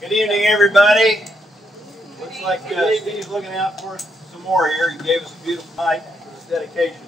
Good evening, everybody. Looks like uh, Steve's looking out for us some more here. He gave us a beautiful night for this dedication.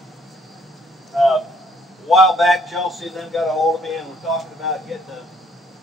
Uh, a while back, Chelsea and them got a hold of me and we're talking about getting a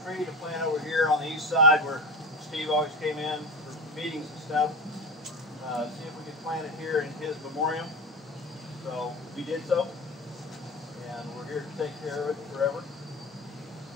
tree to plant over here on the east side where Steve always came in for meetings and stuff. Uh, see if we could plant it here in his memoriam. So we did so, and we're here to take care of it forever.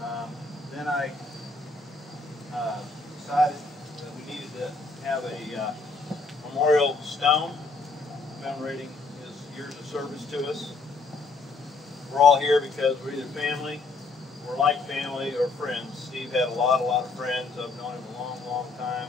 Um, then I uh, decided that we needed to have a uh, memorial stone commemorating his years of service to us. We're all here because we're either family, we're like family, or friends. Steve had a lot, a lot of friends. I've known him a long, long time,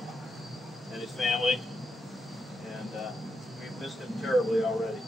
and his family, and uh, we've missed him terribly already.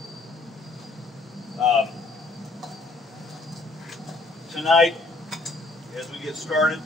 Um, tonight, as we get started,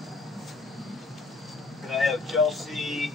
I have Chelsea,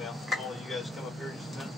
well, all you guys come up here just a minute,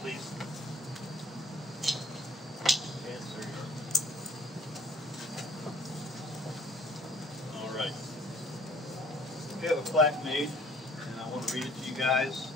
please. Yes, there. All right. We have a plaque made, and I want to read it to you guys.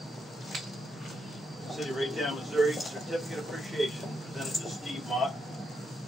City of Raytown, Missouri, certificate of appreciation presented to Steve Mock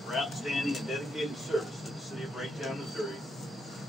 for outstanding and dedicated service to the city of Raytown, Missouri.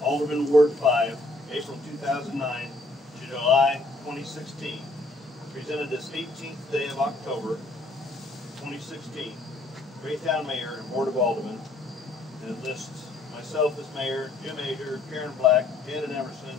Alderman Ward 5, April 2009 to July 2016. Presented this 18th day of October 2016. Raytown Mayor and Board of Aldermen. And it lists myself as mayor, Jim Ager, Karen Black, Janet Emerson,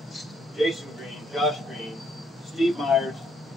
Jason Green, Josh Green, Steve Myers,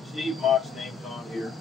Steve Mock's name's on here,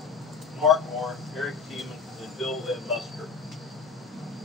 Mark Moore, Eric Tiemann, and Bill Van Busker.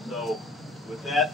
So with that,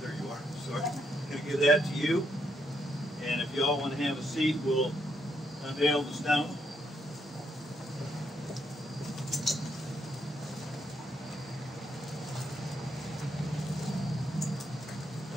there you are. Sorry. I'm going to give that to you. And if you all want to have a seat, we'll unveil the stone.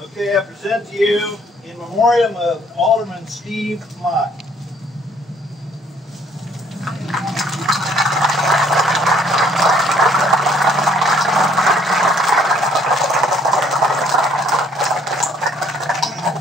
Okay, I present to you in memoriam of Alderman Steve Mock.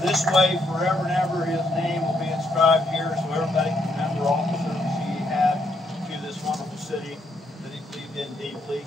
This way, forever and ever, his name will be inscribed here so everybody can remember all the service he had to this wonderful city that he believed in deeply.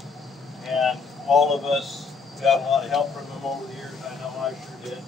And all of us got a lot of help from him over the years. I know I sure did.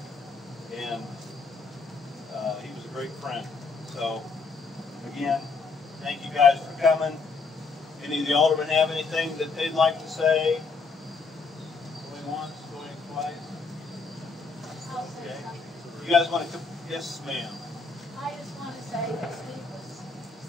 And uh, he was a great friend. So, again, thank you guys for coming. Any of the aldermen have anything that they'd like to say? Going once, going twice? Okay. You guys want to come? Yes, ma'am. I just want to say that Steve was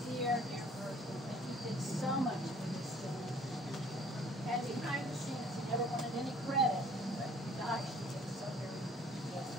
here in person, and he did so much for this city. And behind the scenes, he never wanted any credit, but gosh, he did so very yes.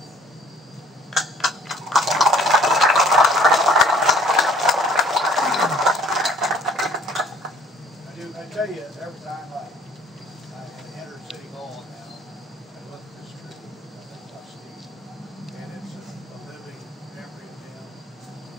I tell you, every time I, I enter City Hall now, I look at this tree, I think Steve, and it's a, a living memory of him,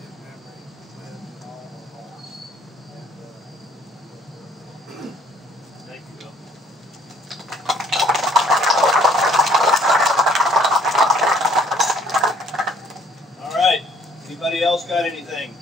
his memory lives in all of our hearts. And, uh, Thank you, Bill. All right. Anybody else got anything?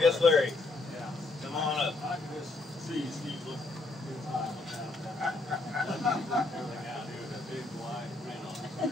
Yes, Larry. Yeah. Come on up. I can just see Steve look good time down there. Looking out here with that big wide grin on his face.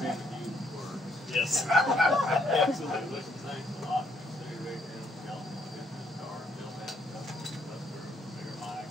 Same with you for Yes. Absolutely. Absolutely. Thanks a lot. City right there, Skelton, Business Star, Bill Van, Buster, Mayor Mike,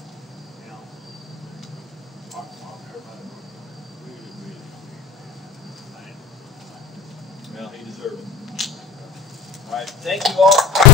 you know, Mark, Mark, everybody. Really, really appreciate it. Thanks. Well, he deserved it. All Thank you all.